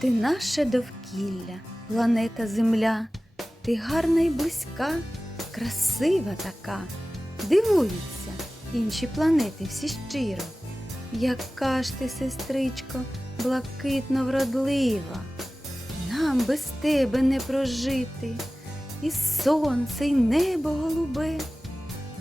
Ти наше довкілля, планета Земля, ти гарна й близька, красива така. Дивуються інші планети всі щиро. Яка ж ти, сестричко, блакитно вродлива. Нам без тебе не прожити, і сонце, і небо голубе,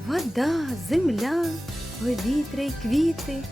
вода, земля, повітря й квіти,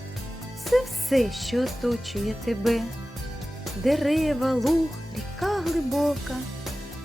все все, що оточує тебе. Дерева, луг, ріка глибока,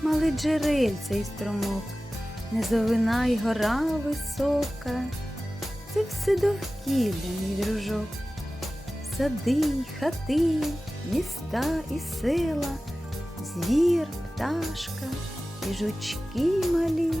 малий джерельце й струмок, низовина й гора висока. Це все довкілля, мій дружок. Сади, хати, міста і села, звір, пташка і жучки малі.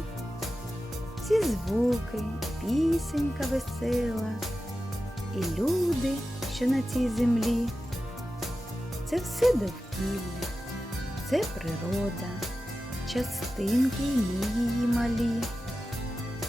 Всі звуки, пісенька весела, і люди, що на цій землі. Це все довкілля, це природа, частинки і ми її малі.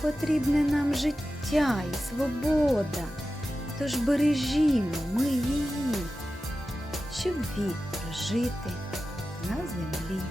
Потрібне нам життя і свобода, тож бережімо ми її, щоб вік прожити на землі.